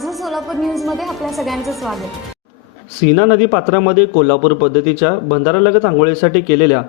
माझं सोलापूर न्यूजमध्ये आपल्या सगळ्यांचं स्वागत. सीना नदी पात्रामध्ये कोल्हापूर पद्धतीच्या बंधाऱ्यालगत आंघोळीसाठी केलेल्या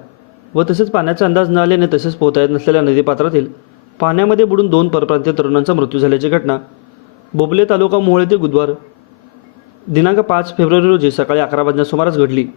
व तसेच पाण्याचा अंदाज न आल्याने तसेच पोहता येत नसलेल्या नदीपात्रातील पाण्यामध्ये बुडून दोन परप्रांतीय तरुणांचा मृत्यू झाल्याची घटना. बोबले तालुका मोहोळ येथे बुधवार दिनांक पाच फेब्रुवारी रोजी सकाळी अकरा वाजण्या सुमारास घडली.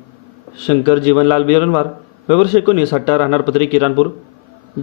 शंकर जीवनलाल बिरनवार वयवर्ष एकोणीस हट्टा राहणार पत्री किराणपूर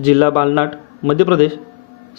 जिल्हा बालनाट मध्य प्रदेश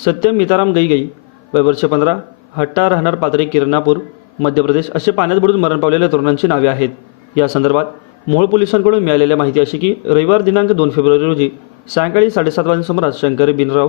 सत्यम मिताराम गईगई वयवर्ष पंधरा हट्टा राहणार पात्रे किरणापूर मध्य प्रदेश असे पाण्यात बुडून मरण पावलेल्या तरुणांची नावे आहेत. या संदर्भात मोहोळ पोलिसांकडून मिळालेल्या माहिती अशी की रविवार दिनांक दोन फेब्रुवारी रोजी सायंकाळी साडेसात वाजेसमोर शंकर बिनराव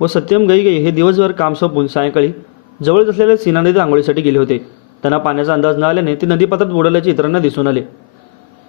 व सत्यम गईगई हे दिवसभर काम संपून सायंकाळी जवळच असलेल्या सीना नदीत आंघोळीसाठी गेले होते. त्यांना पाण्याचा अंदाज न आल्याने ते नदीपात्रात बुडाल्याचे इतरांना दिसून आले.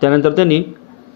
त्यानंतर त्यांनी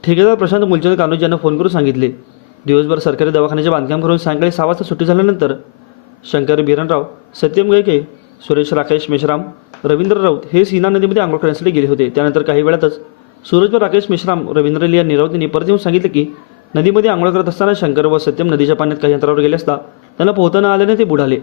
ठेकेदार प्रशांत मुलचंद कानोजी यांना फोन करून सांगितले. दिवसभर सरकारी दवाखान्याचे बांधकाम करून सायंकाळी सहा वाजता सुट्टी झाल्यानंतर शंकर बिरनराव सत्यम गायके सुरेश राकेश मेश्राम रवींद्र राऊत हे सीना नदीमध्ये आंघोळ करण्यासाठी गेले होते. त्यानंतर काही वेळातच सूरज व राकेश मेश्राम रवींद्र लिया राऊत यांनी परत येऊन सांगितले की नदीमध्ये आंघोळ करत असताना शंकर व सत्यम नदीच्या पाण्यात काही अंतरावर गेले असता त्यांना पोहता न आल्याने ते बुडाले.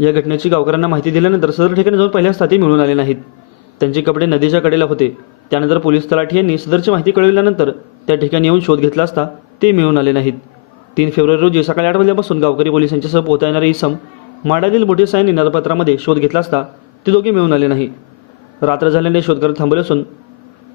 या घटनेची गावकऱ्यांना माहिती दिल्यानंतर सदर ठिकाणी जाऊन पाहिल्या असता ते मिळून आले नाहीत. त्यांचे कपडे नदीच्या कडेला होते. त्यानंतर पोलीस तलाठी यांनी सदरची माहिती कळविल्यानंतर त्या ठिकाणी येऊन शोध घेतला असता ते मिळून आले नाहीत. तीन फेब्रुवारी रोजी सकाळी आठ वाजल्यापासून गावकरी पोलिसांच्यासह पोहता येणारे इसम माडातील मोठे सायन नदपत्रामध्ये शोध घेतला असता ते दोघे मिळून आले नाही. रात्र झाल्याने शोध करत थांबले असून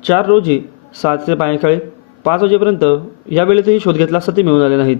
चार रोजी सात ते पायंकाळी पाच वाजेपर्यंत या वेळेतही शोध घेतला असता ते मिळून आले नाहीत.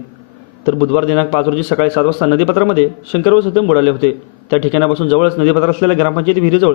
तर बुधवार दिनांक पाच रोजी सकाळी सात वाजता नदीपात्रामध्ये शंकर व सत्यम बुडाले होते. त्या ठिकाणापासून जवळच नदीपात्र असलेल्या ग्रामपंचायती विहिरीजवळ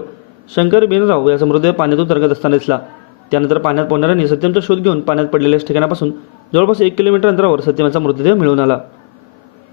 शंकर बिनराव याचा मृतदेह पाण्यातून तरंगत असताना दिसला. त्यानंतर पाण्यात पोहणाऱ्यांनी सत्यमचा शोध घेऊन पाण्यात पडलेल्या ठिकाणापासून जवळपास एक किलोमीटर अंतरावर सत्यमचा मृतदेह मिळून आला.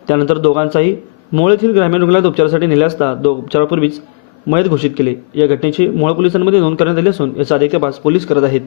त्यानंतर दोघांचाही मोळ येथील ग्रामीण रुग्णालयात उपचारासाठी नेले असता दो उपचारापूर्वीच मयत घोषित केले. या घटनेची मोळ पोलिसांमध्ये नोंद करण्यात आली असून याचा अधिक तपास पोलीस करत आहेत.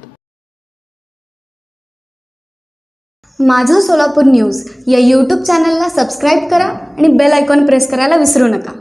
माझं सोलापूर न्यूज या यूट्यूब चॅनलला सबस्क्राईब करा आणि बेल आयकॉन प्रेस करायला विसरू नका.